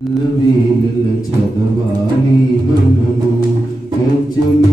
వేల చదవాలి మనము గజ్జమి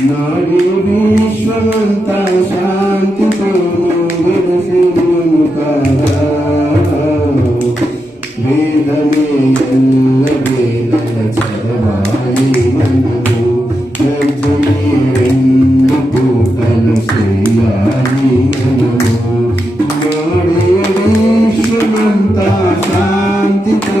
శాంతితో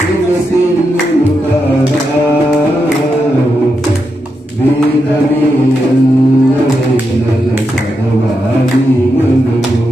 విలసిల్లును కదా వేదమే ఎల్ల వేళల చదవాలి మనము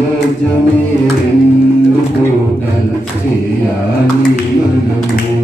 యజమే రెండు పూటల చేయాలి మనము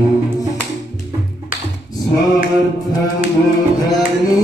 స్వార్థముదని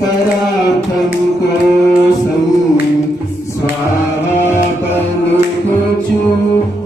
పరార్థం కోసం స్వాపలుచు ఆహుతిని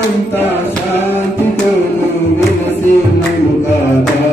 मनता शांति दोनों बिन से मुकाता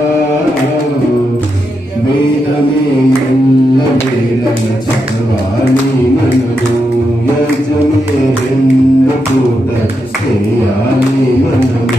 से आनी मन।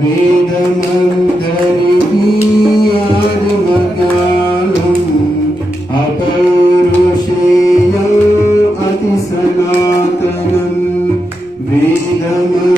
वेदमन्दरिकी यामयानम् अतिसनातनम् वेदमन्दर्यी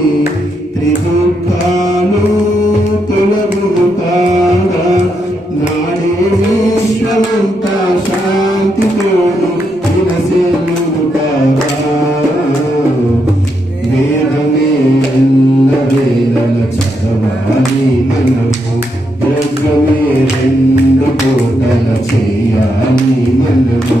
రెండు పూతల చేయాలి మనము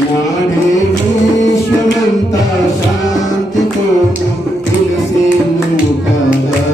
నాడే విశ్వమంతా శాంతి కోము తులసి కదా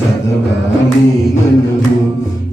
చదవాలి మనము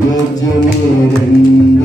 మధ్యమే రెండు